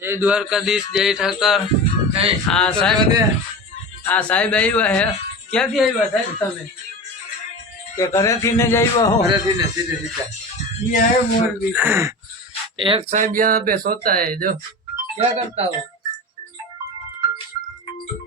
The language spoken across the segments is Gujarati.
જય દ્વારકાધીશ જય ઠાકર આ સાહેબ આ સાહેબ આવ્યા હે ક્યાંથી આવ્યા સાહેબ તમે કે ઘરેથી ને જ આવ્યા હો ये है मोरबी एक साहब यहाँ पे सोता है जो क्या करता हो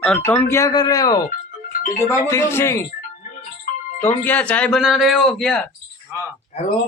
और तुम क्या कर रहे हो बीजू बाबू ठीक सिंह तुम क्या चाय बना रहे हो क्या हेलो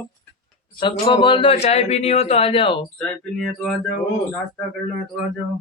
सबको बोल दो चाय पीनी हो तो आ जाओ चाय पीनी है तो आ जाओ नाश्ता करना है तो आ जाओ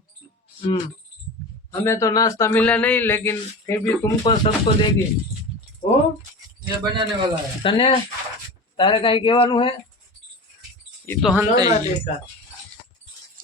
हम्म हमें तो नाश्ता मिला नहीं लेकिन फिर भी तुमको सबको देंगे ओ ये बनाने वाला है તને તારે કઈ કહેવાનું હે એ તો હંતાઈ ગયું. देखा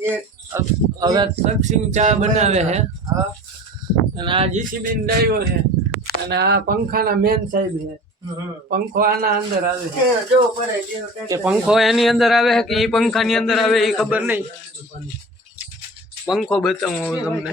एक હવે હવે સક્ષિંગ ચા બનાવે હે हाँ અને આ જીસીબી ડ્રાઈવર છે અને આ પંખાના મેન સાહેબ છે પંખો આના અંદર આવે કે પંખો એની અંદર આવે કે એ પંખા ની અંદર આવે એ ખબર નહીં. પંખો બતાવું હું તમને.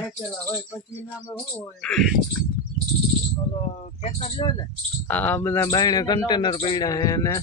આ બધા બાયણે કન્ટેનર પડ્યા છે અને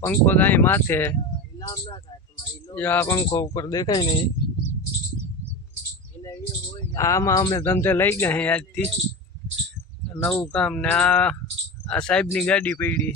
પંખો તો અહીં માથે. આ પંખો ઉપર દેખાય નહીં. આમાં અમે ધંધે લઈ ગયા આજથી. નવું કામ ને આ આ સાહેબની ગાડી પડી.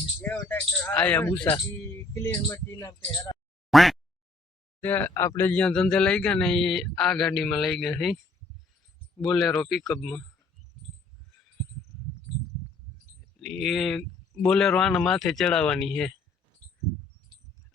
આયા ભૂસા. આપણે જ્યાં ધંધે લઈ ગયા ને એ આ ગાડીમાં લઈ ગયા છે બોલેરો પિકઅપમાં એ બોલેરો આના માથે ચડાવવાની છે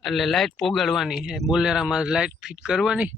એટલે લાઇટ પોગાડવાની છે બોલેરામાં લાઇટ ફિટ કરવાની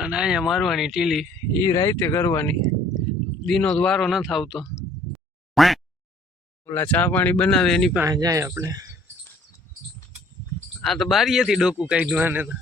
અને અહીંયા મારવાની ટીલી એ રાતે કરવાની. દીનો જ વારો નથી આવતો ઓલા ચા પાણી બનાવે એની પાસે જાય આપણે. આ તો બારીએથી ડોકું કાઢ્યું આને તો.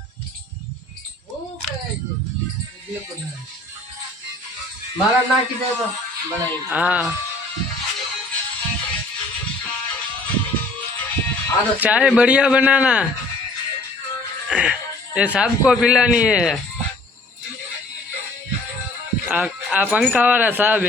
મારા નાખી હા. ચાય બઢિયા બનાના. એ સાબકો પીલાની હે આ પંખાવાળા સાહેબ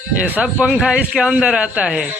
पिलानी है आ, आ पंखा वाला साहब है ये सब पंखा इसके अंदर आता है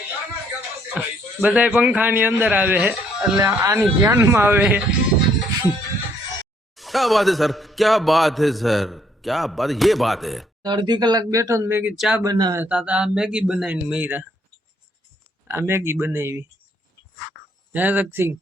બધા પંખાની અંદર આવે છે એટલે આની ધ્યાનમાં આવે છે क्या बात है सर क्या बात है सर क्या बात ये बात है અડધી કલાક બેઠો ને મેગી ચા બનાવે તા તો આ મેગી બનાવીને મૈરા આ મેગી બનાવી હે સક્ષિંગ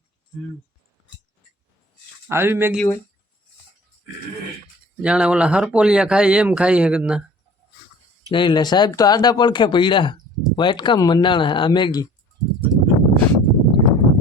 આવી મેગી હોય જાણે ઓલા હરપોલિયા ખાય એમ ખાઈ હે કદના નહીં લે સાહેબ તો આડા પડખે પડ્યા વાઇટ કામ મંડાણા આ મેગી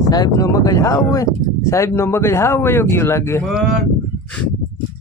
સાહેબનો મગજ હાવ હોય સાહેબનો મગજ હાવ વયો ગયો લાગે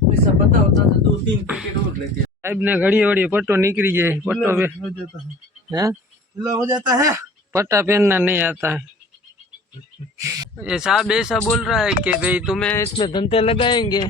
पैसा पता होता तो दो तीन पैकेट और लेते સાહેબને ઘડીએ વળીએ પટ્ટો નીકળી જાય પટ્ટો બે हो जाता है હે ढीला हो जाता है पट्टा पहनना नहीं आता है ये साहब ऐसा बोल रहा है कि भाई तुम्हें इसमें धंधे लगाएंगे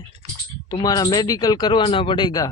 तुम्हारा मेडिकल करवाना पड़ेगा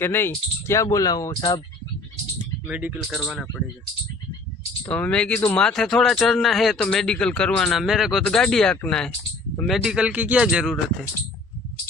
कि नहीं? क्या बोला वो साहब? मेडिकल करवाना पड़ेगा। तो मैं की तू माथे थोड़ा चढ़ना है तो मेडिकल करवाना। मेरे को तो गाड़ी हाँकना है। तो मेडिकल की क्या ज़रूरत है?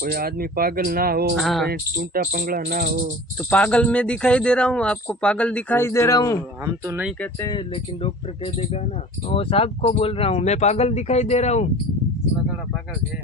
कोई आदमी पागल ना हो हाँ। टूटा पंगड़ा ना हो। तो पागल में दिखाई दे रहा हूँ आपको पागल दिखाई तो दे रहा हूँ। तो हम तो नहीं कहते हैं लेकिन डॉक्टर कह देगा ना। वो साहब को बोल रहा हूँ मैं पागल दिखाई दे रहा हूँ। थोड़ा थोड़ा पागल है।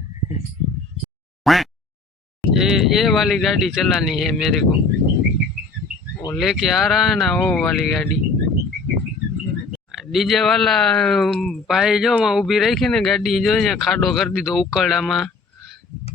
ये ये वाली गाड़ी चलानी है मेरे को वो लेके आ रहा है ना वो वाली गाड़ी ડીજે વાલા ભાઈ જો માં ઊભી રાખી ને ગાડી જો અહીંયા ખાડો કરી દીધો ઉકરડામાં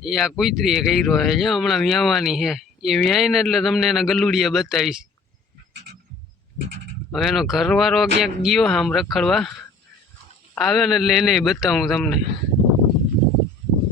એ આ કુતરીએ કર્યો છે જો હમણાં વ્યાવાની છે એ વ્યાઈને એટલે તમને એના ગલુડિયા બતાવીશ હવે એનો ઘરવાળો ક્યાંક ગયો આમ રખડવા આવે ને એટલે એને બતાવું તમને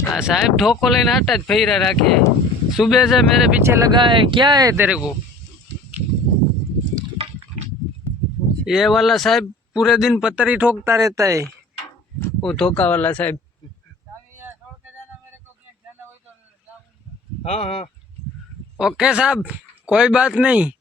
हाँ साहब ठोको लेना आटा फेरा रखे सुबह से मेरे पीछे लगा है, क्या है तेरे को? ये वाला साहब, पूरे दिन पत्थर ही ठोकता रहता है। वो ठोका वाला साहब। हाँ हाँ। ओके साहब, कोई बात नहीं।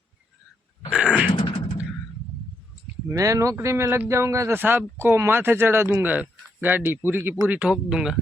मैं नौकरी में लग जाऊँगा तो साहब को माथे चढ़ा दूँगा, गाड़ी पूरी की पूरी ठोक दूँगा।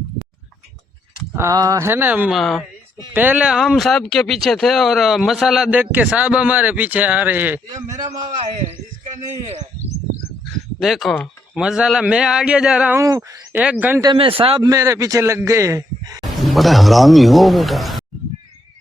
आ, है ना हम, आ, पहले हम साहब के पीछे थे और आ, मसाला देख के साहब हमारे पीछे आ रहे हैं ये मेरा मावा है इसका नहीं है देखो मसाला मैं आगे जा रहा हूँ एक घंटे में साहब मेरे पीछे लग गए हैं बड़ा हरामी हो बेटा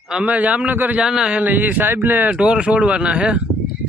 અમે જામનગર જાના है ને એ સાહેબ ને ઢોર છોડવાના है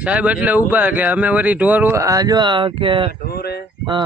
સાહેબ એટલે ઊભા કે અમે વળી ઢોર આ જો આ કે ढोर है હા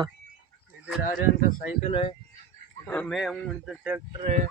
इधर आर्यन का साइकिल है इधर मैं हूँ इधर ट्रैक्टर है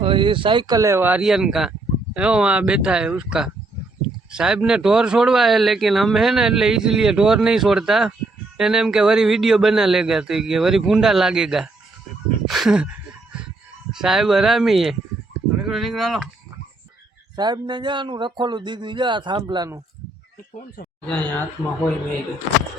और ये साइकिल है वो आर्यन का है वो वहाँ बैठा है उसका साहब ने ढोर छोड़वा है लेकिन हम है ना એટલે इसलिए ઢોર નહીં છોડતા એને એમ કે વરી વિડીયો બના લેગા તો કે વરી ભૂંડા લાગેગા સાહેબ હરામી હે निकलो निकलो लो સાહેબ ને જાનું રખોલું દીધું જા થાંભલાનું कौन सा જ્યાં અહીંયા હાથમાં હોય મારી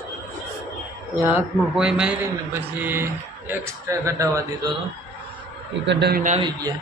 અહીંયા હાથમાં કોઈ મારી ને પછી એક્સ્ટ્રા કઢાવવા દીધો હતો એ કઢાવીને આવી ગયા.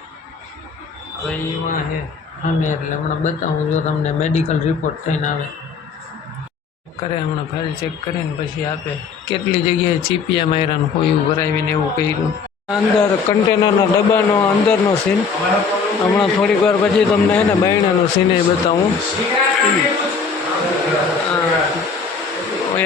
હવે એમાં હે, સામે એટલે હમણાં બતાવું જો તમને મેડિકલ રિપોર્ટ થઈને આવે. કરે હમણાં ફાઇલ ચેક કરીને પછી આપે. કેટલી જગ્યાએ ચીપિયા માર્યાનું હોય એવું કરાવીને એવું કર્યું. અંદર કન્ટેનરના ડબ્બાનો અંદરનો સીન હમણાં થોડીક વાર પછી તમને હે ને બાયણાનો સીન એ બતાવું.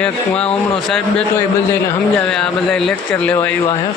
એક આ હમણો સાહેબ બેઠો એ બધાને સમજાવે, આ બધા લેક્ચર લેવા આવ્યા છે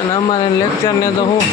અને અમારે લેક્ચરને તો હું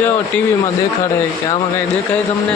જો ટીવીમાં દેખાડે કે આમાં કાંઈ દેખાય તમને?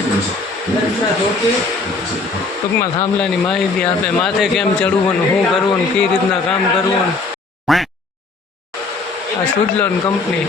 ટૂંકમાં થાંભલાની માહિતી આપે, માથે કેમ ચડવું ને શું કરવું ને કઈ રીતના કામ કરવું આ સુડલોન કંપની.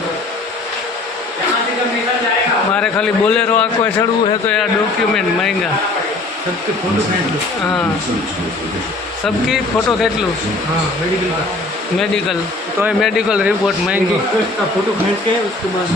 મારે ખાલી બોલેરો આખવા ચડવું છે તો આ ડોક્યુમેન્ટ માંગ્યા. सबके फोटो खींच लो હા સબકી ફોટો કેટલું हाँ मेडिकल का મેડિકલ તો એ મેડિકલ રિપોર્ટ માંગી उसका फोटो खींच के उसके बाद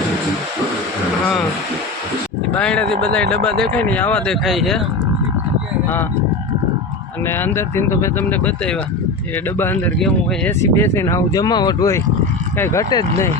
હા બાયણાથી બધા ડબ્બા દેખાય ને એ આવા દેખાય છે હા અને અંદરથી તો મેં તમને બતાવ્યા એ ડબ્બા અંદર કેવું હોય એસી બેસીને આવું જમાવટ હોય કાંઈ ઘટે જ નહીં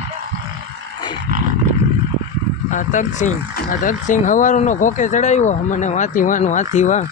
આ તગસિંહ આ તગસિંહ હવારનો ઘોકે ચડાવ્યો. મને વાથી વાનું, વાથી વા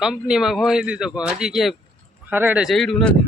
કંપનીમાં ખોઈ દીધો પણ હજી ક્યાંય હરાડે ચડ્યું નથી.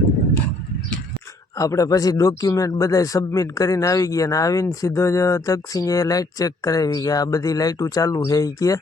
આપણે પછી ડોક્યુમેન્ટ બધા સબમિટ કરીને આવી ગયા અને આવીને સીધો જ તકસિંગે લાઇટ ચેક કરાવી ગયા આ બધી લાઇટો ચાલુ છે એ કે.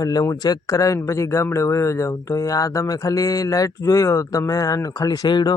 એટલે હું ચેક કરાવીને પછી ગામડે વયો જાઉં. તો આ તમે ખાલી લાઇટ જોયો, તમે આને ખાલી શેડો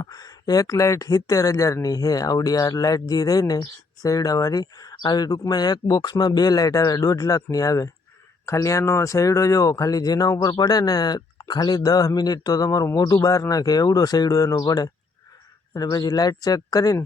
એક લાઇટ સિત્તેર હજારની છે, આવડી આ લાઇટ જે રહી ને શેરડાવાળી. આવી ટૂંકમાં એક બોક્સમાં બે લાઇટ આવે, દોઢ લાખની આવે. ખાલી આનો શેડો જોવો, ખાલી જેના ઉપર પડે ને ખાલી દસ મિનિટ તો તમારું મોઢું બહાર નાખે, એવડો શેડો એનો પડે. અને પછી લાઇટ ચેક કરીને,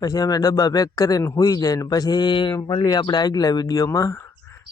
પછી અમે ડબ્બા પેક કરીને સૂઈ જાય ને પછી મળીએ આપણે આગલા વિડીયોમાં.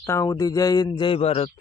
ત્યાં સુધી હિન્દ, જય ભારત.